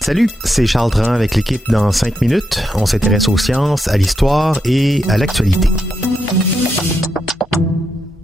Salut, c'est Charles Dran avec l'équipe dans 5 minutes. On s'intéresse aux sciences, à l'histoire et à l'actualité.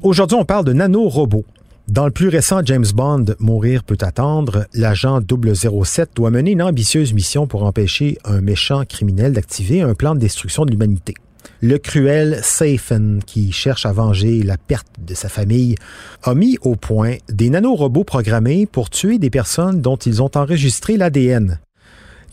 Aujourd'hui, on parle de nanorobots. Dans le plus récent James Bond, Mourir peut attendre, l'agent 007 doit mener une ambitieuse mission pour empêcher un méchant criminel d'activer un plan de destruction de l'humanité. Le cruel Safen, qui cherche à venger la perte de sa famille, a mis au point des nanorobots programmés pour tuer des personnes dont ils ont enregistré l'ADN.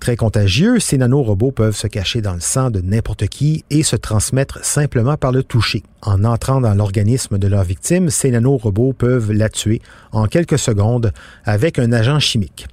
Très contagieux, ces nanorobots peuvent se cacher dans le sang de n'importe qui et se transmettre simplement par le toucher. En entrant dans l'organisme de leur victime, ces nanorobots peuvent la tuer en quelques secondes avec un agent chimique.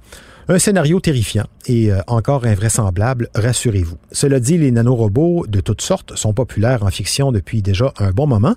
Un scénario terrifiant et euh, encore invraisemblable, rassurez-vous. Cela dit, les nanorobots de toutes sortes sont populaires en fiction depuis déjà un bon moment,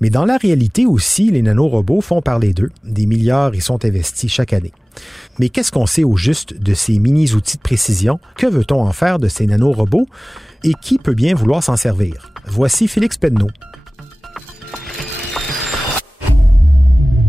mais dans la réalité aussi, les nanorobots font parler d'eux. Des milliards y sont investis chaque année. Mais qu'est-ce qu'on sait au juste de ces mini-outils de précision? Que veut-on en faire de ces nanorobots? Et qui peut bien vouloir s'en servir? Voici Félix Penneau.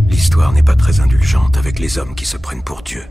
L'histoire n'est pas très indulgente avec les hommes qui se prennent pour Dieu.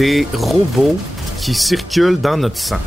Des robots qui circulent dans notre sang.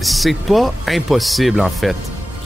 C'est pas impossible en fait.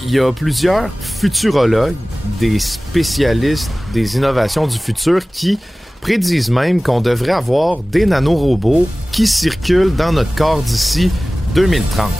Il y a plusieurs futurologues, des spécialistes des innovations du futur qui prédisent même qu'on devrait avoir des nanorobots qui circulent dans notre corps d'ici 2030.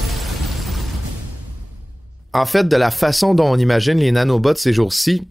En fait, de la façon dont on imagine les nanobots ces jours-ci,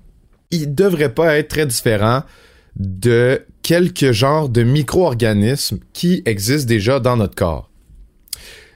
ils devraient pas être très différents de quelques genres de micro-organismes qui existent déjà dans notre corps.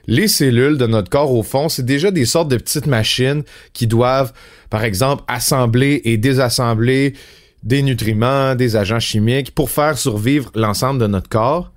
Les cellules de notre corps, au fond, c'est déjà des sortes de petites machines qui doivent, par exemple, assembler et désassembler des nutriments, des agents chimiques pour faire survivre l'ensemble de notre corps.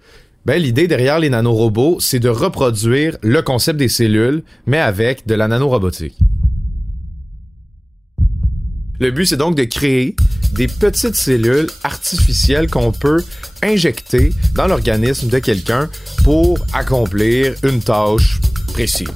Ben, l'idée derrière les nanorobots, c'est de reproduire le concept des cellules, mais avec de la nanorobotique. Le but, c'est donc de créer des petites cellules artificielles qu'on peut injecter dans l'organisme de quelqu'un pour accomplir une tâche précise.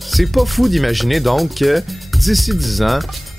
C'est pas fou d'imaginer donc que d'ici 10 ans,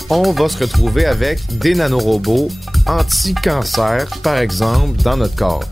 on va se retrouver avec des nanorobots anti-cancer, par exemple, dans notre corps.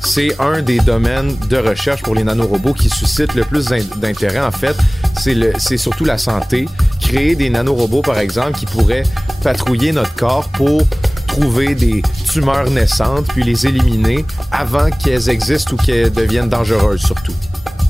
C'est un des domaines de recherche pour les nanorobots qui suscite le plus d'intérêt. En fait, c'est surtout la santé créer des nanorobots, par exemple, qui pourraient patrouiller notre corps pour trouver des tumeurs naissantes, puis les éliminer avant qu'elles existent ou qu'elles deviennent dangereuses surtout.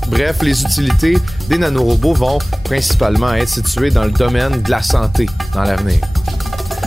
Bref, les utilités des nanorobots vont principalement être situées dans le domaine de la santé dans l'avenir.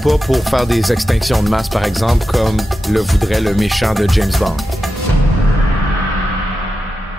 Pas pour faire des extinctions de masse, par exemple, comme le voudrait le méchant de James Bond.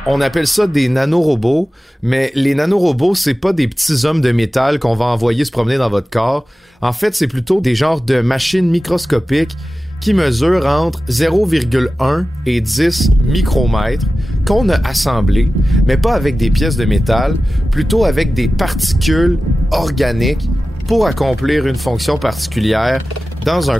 On appelle ça des nanorobots, mais les nanorobots, c'est pas des petits hommes de métal qu'on va envoyer se promener dans votre corps. En fait, c'est plutôt des genres de machines microscopiques qui mesurent entre 0,1 et 10 micromètres qu'on a assemblés, mais pas avec des pièces de métal, plutôt avec des particules organiques pour accomplir une fonction particulière dans un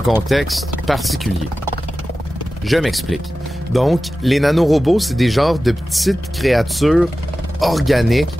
contexte particulier. Je m'explique. Donc, les nanorobots, c'est des genres de petites créatures organiques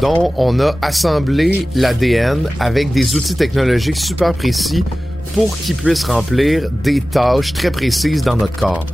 dont on a assemblé l'ADN avec des outils technologiques super précis pour qu'ils puissent remplir des tâches très précises dans notre corps.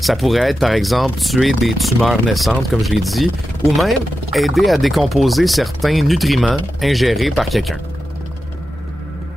Ça pourrait être, par exemple, tuer des tumeurs naissantes, comme je l'ai dit, ou même aider à décomposer certains nutriments ingérés par quelqu'un.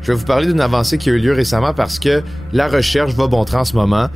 Je vais vous parler d'une avancée qui a eu lieu récemment parce que la recherche va bon train en ce moment.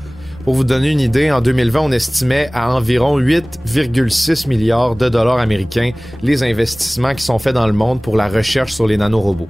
Pour vous donner une idée, en 2020, on estimait à environ 8,6 milliards de dollars américains les investissements qui sont faits dans le monde pour la recherche sur les nanorobots.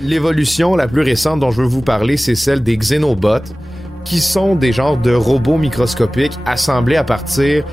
L'évolution la plus récente dont je veux vous parler, c'est celle des xénobots, qui sont des genres de robots microscopiques assemblés à partir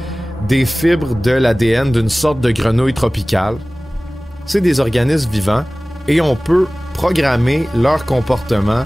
des fibres de l'ADN d'une sorte de grenouille tropicale. C'est des organismes vivants et on peut programmer leur comportement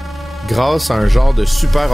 grâce à un genre de super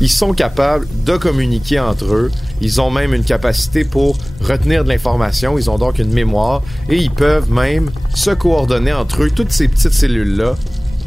Ils sont capables de communiquer entre eux. Ils ont même une capacité pour retenir de l'information. Ils ont donc une mémoire et ils peuvent même se coordonner entre eux, toutes ces petites cellules-là,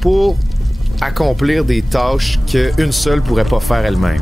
pour accomplir des tâches qu'une seule pourrait pas faire elle-même.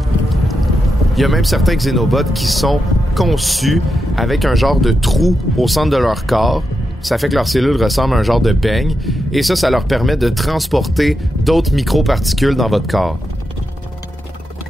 Il y a même certains xénobots qui sont conçus avec un genre de trou au centre de leur corps. Ça fait que leurs cellules ressemblent à un genre de beigne et ça, ça leur permet de transporter d'autres microparticules dans votre corps.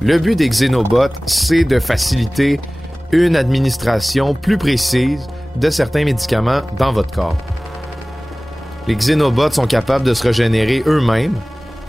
Le but des xénobots, c'est de faciliter une administration plus précise de certains médicaments dans votre corps. Les xénobots sont capables de se régénérer eux-mêmes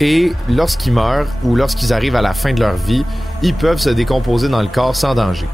et lorsqu'ils meurent ou lorsqu'ils arrivent à la fin de leur vie, ils peuvent se décomposer dans le corps sans danger.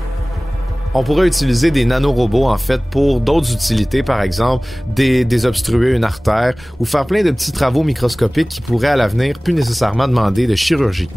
On pourrait utiliser des nanorobots en fait pour d'autres utilités, par exemple désobstruer une artère ou faire plein de petits travaux microscopiques qui pourraient à l'avenir plus nécessairement demander de chirurgie.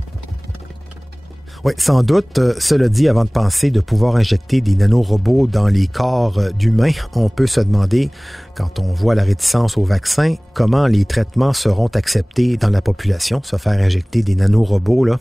Oui, sans doute. Euh, cela dit, avant de penser de pouvoir injecter des nanorobots dans les corps euh, d'humains, on peut se demander, quand on voit la réticence au vaccin, comment les traitements seront acceptés dans la population. Se faire injecter des nanorobots, là,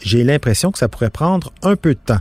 j'ai l'impression que ça pourrait prendre un peu de temps.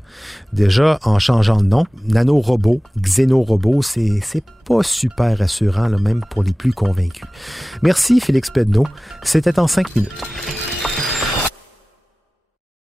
Déjà, en changeant de nom, nanorobot, xénorobot, c'est, c'est pas super rassurant, là, même pour les plus convaincus. Merci, Félix Pedneau. C'était en cinq minutes.